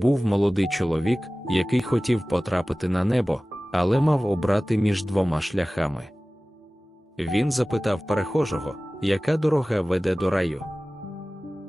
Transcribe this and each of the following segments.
Був молодий чоловік, який хотів потрапити на небо, але мав обрати між двома шляхами. Він запитав перехожого, яка дорога веде до раю.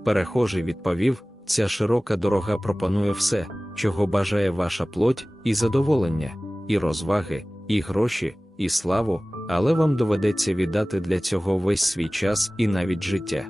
Перехожий відповів: ця широка дорога пропонує все, чого бажає ваша плоть, і задоволення, і розваги, і гроші, і славу, але вам доведеться віддати для цього весь свій час і навіть життя.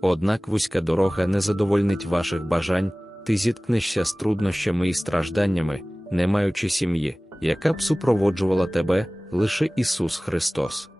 Однак вузька дорога не задовольнить ваших бажань, ти зіткнешся з труднощами і стражданнями, не маючи сім'ї, яка б супроводжувала тебе лише Ісус Христос.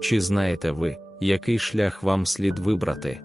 Чи знаєте ви, який шлях вам слід вибрати?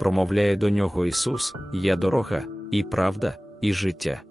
Промовляє до нього Ісус, Я дорога, і правда, і життя.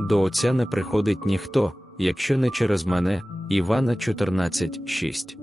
До Отця не приходить ніхто, якщо не через мене, Івана 14,6.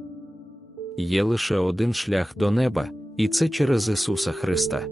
Є лише один шлях до неба, і це через Ісуса Христа.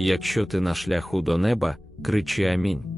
Якщо ти на шляху до неба, кричи Амінь.